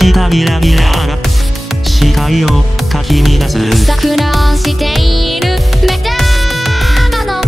ギラギラが視界をかき乱す錯乱している目玉の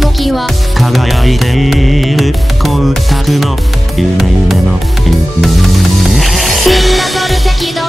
動きは輝いている光沢の夢夢の夢みんなそる赤道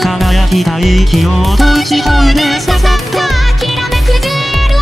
輝きたい気を閉じ込めてささっと諦めくじるを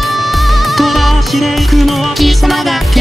飛ばしていくのは貴様だけ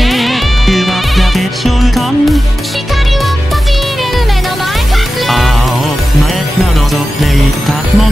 いたの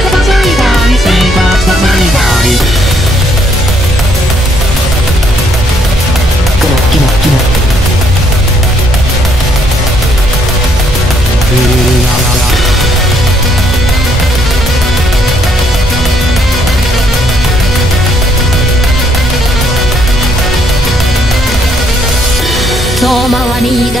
遠回りだ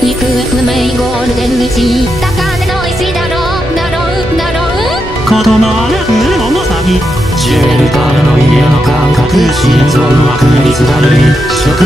行方不明ゴールデン道高値の石だろう。だろうだろう。ことのある雲の先シュエルターの家の感覚心臓の悪率だるい食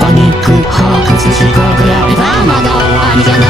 パニック把握しかくられたまだ終わりじゃない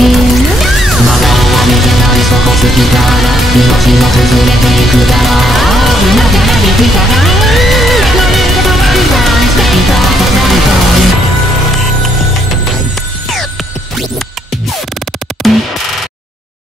えー好きから命は崩れていくだろう。